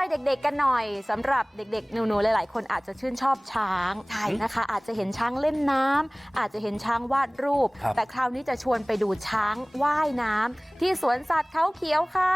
ใจเด็กๆกันหน่อยสำหรับเด็กๆหนูๆหลายๆ คนอาจจะชื่นชอบช้างใช่นะคะ อาจจะเห็นช้างเล่นน้ำอาจจะเห็นช้างวาดรูปครับแต่คราวนี้จะชวนไปดูช้างว่ายน้ำที่สวนสัตว์เขาเขียวค่ะ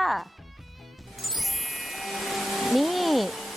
นี่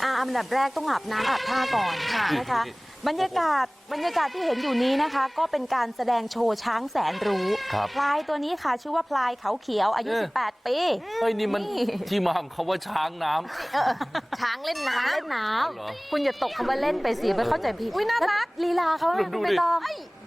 อาอันดับแรกต้องอาบน้ำอาบท่าก่อนค่ะนะคะ บรรยากาศบรรยากาศที่เห็นอยู่นี้นะคะ ก็เป็นการแสดงโชว์ช้างแสนรู้ครับพลายตัวนี้ค่ะ ชื่อว่าพลายเขาเขียวอายุเอ๊ะ18 ปีเฮ้ยนี่มันนี่ที่มาของคำว่าช้างน้ำช้างเล่นน้ช้างเล่นน้เอาเหรอำคุณอย่าตกคำว่าเล่นไปสิไปเข้าใจผิดอุ๊ยน่ารักแล้วลีลาเขาดูอะดูคุณดิไปตอง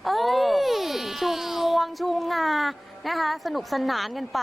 เอ้ยชูงวง ชูงานะคะ สนุกสนานกันไป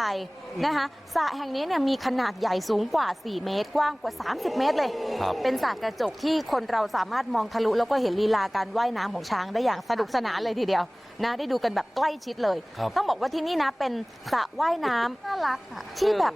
นะคะสระแห่งนี้เนี่ยมีขนาดใหญ่สูงกว่า 4 เมตร กว้างกว่า 30 เมตรเลยครับเป็นสระกระจกที่คนเราสามารถมองทะลุแล้วก็เห็นลีลาการว่ายน้ำของช้างได้อย่างสนุกสนานเลยทีเดียวนะได้ดูกันแบบใกล้ชิดเลยครับต้องบอกว่าที่นี่นะเป็นสระว่ายน้ำำน่ารักอะที่แบบ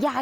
ใหญ่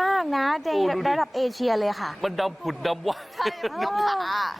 มากๆนะในโอ้ดูดิระดับเอเชียเลยค่ะ มันดำผุดดำว่ายยกขา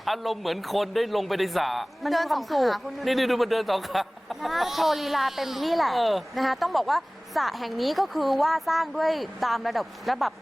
อารมณ์เหมือนคนได้ลงไปในสระมันเดิมีนคสวาอมงสุขขาคุณดูนี่นี่ดูมันเดินสองขานะโชว์ลีลาเต็มที่แหละเออนะคะต้องบอกว่าสระแห่งนี้ก็คือว่าสร้างด้วยตามระดับระบบ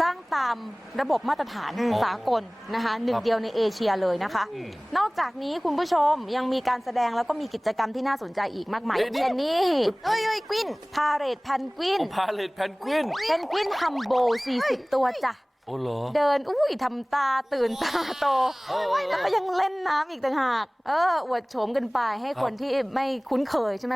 สร้างตามระบบมาตรฐานอืมสากลนะคะหนึ่งเดียวในเอเชียเลยนะคะอืมนอกจากนี้คุณผู้ชมยังมีการแสดงแล้วก็มีกิจกรรมที่น่าสนใจอีกมากมายเอ๊ะนี่เช่นนี้เอ้ยเอ้ยกวินพาเรดแพนกวินโอ้พาเลตแพนกวินเพนกวินฮัมโบ40 ตัวจ้ะโอ้ เหรอเดินอุ้ยทำตาตื่นตาโตเออเออแล้วก็ยังเล่นน้ำอีกต่างหากเอออวดโฉมกันไปให้ครับคนที่ไม่คุ้นเคยใช่ไหม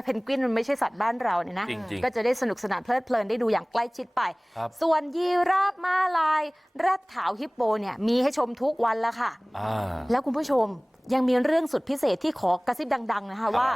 เพนกวินมันไม่ใช่สัตว์บ้านเราเนี่ยนะจริงๆก็จะได้สนุกสนานเพลิดเพลินได้ดูอย่างใกล้ชิดไปครับส่วนยีราฟม้าลายแรดขาวฮิปโปเนี่ยมีให้ชมทุกวันแล้วค่ะอ่าแล้วคุณผู้ชมยังมีเรื่องสุดพิเศษที่ขอกระซิบดัง ๆ นะคะอะไรว่า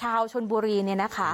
ชาวชนบุรีเนี่ยนะคะ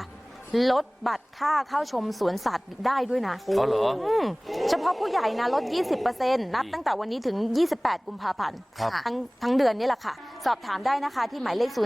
ลดบัตรค่าเข้าชมสวนสัตว์ได้ด้วยนะอ๋อเหรออืมเฉพาะผู้ใหญ่นะลด 20%นับตั้งแต่วันนี้ถึง 28 กุมภาพันธ์ครับทั้งทั้งเดือนนี่แหละค่ะ สอบถามได้นะคะที่หมายเลข 038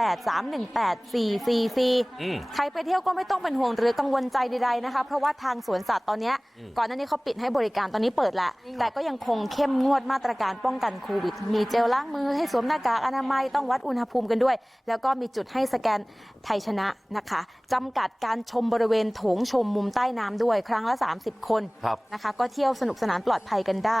318 444อืมใครไปเที่ยวก็ไม่ต้องเป็นห่วงหรือกังวลใจใดๆนะคะ เพราะว่าทางสวนสัตว์ตอนเนี้ยอืมก่อนหน้านี้เขาปิดให้บริการตอนนี้เปิดแล้ว แต่ก็ยังคงเข้มงวดมาตรการป้องกันโควิด มีเจลล้างมือให้สวมหน้ากากอนามัยต้องวัดอุณหภูมิกันด้วย แล้วก็มีจุดให้สแกนไทยชนะนะคะจำกัดการชมบริเวณโถงชมมุมใต้น้ำด้วยครั้งละ 30 คนครับนะคะ ก็เที่ยวสนุกสนานปลอดภัยกันได้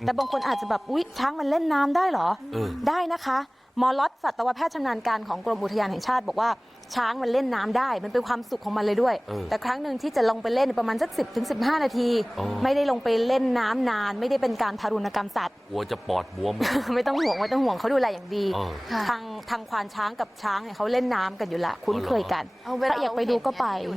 แต่บางคนอาจจะแบบอุ๊ยช้างมันเล่นน้ำได้เหรอเออได้นะคะ หมอล็อตสัตวแพทย์ชำนาญการของกรมอุทยานแห่งชาติบอกว่าช้างมันเล่นน้ำได้ มันเป็นความสุขของมันเลยด้วยเออแต่ครั้งหนึ่งที่จะลงไปเล่นประมาณสักสิบถึงสินาทีอ๋อไม่ได้ลงไปเล่นน้ำนาน ไม่ได้เป็นการทารุณกรรมสัตว์กลัวจะปอดบวม ไม่ต้องห่วงไม่ต้องห่วงเขาดูแลอย่างดีเออค่ะทางทางควานช้างกับช้างเนี่ยเขาเล่นน้ำกันอยู่ละคุ้นเคยกันเอาเวลาถ้าอยากไปดูก็ไปอยู่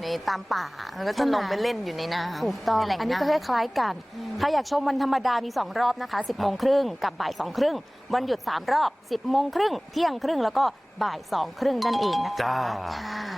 ในตามป่ามันก็จะลงไปเล่นอยู่ในน้ำถูกต้องในแหล่งอันนี้ก็ำคล้ายๆกัน ถ้าอยากชมวันธรรมดามี2รอบนะคะ10โมงครึ่งกับบ่าย2ครึ่งวันหยุด3รอบ10โมงครึ่งเที่ยงครึ่งแล้วก็บ่าย2ครึ่งนั่นเองนะคะจ้า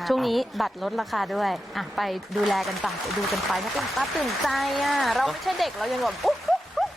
ช่วงนี้บัตรลดราคาด้วยอะไปดูแลกันไปไปดูกันไปนะตื่นตาตื่นใจอะเราไม่ใช่เด็กเรายังแบบอุ๊ยอุ๊ยอุ๊ย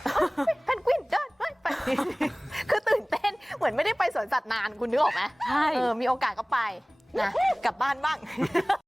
เพนกวินเดินไปไปคือตื่นเต้นเหมือนไม่ได้ไปสวนสัตว์นานคุณนึกออกไหมใช่เออมีโอกาสก็ไปนะกลับบ้านบ้าง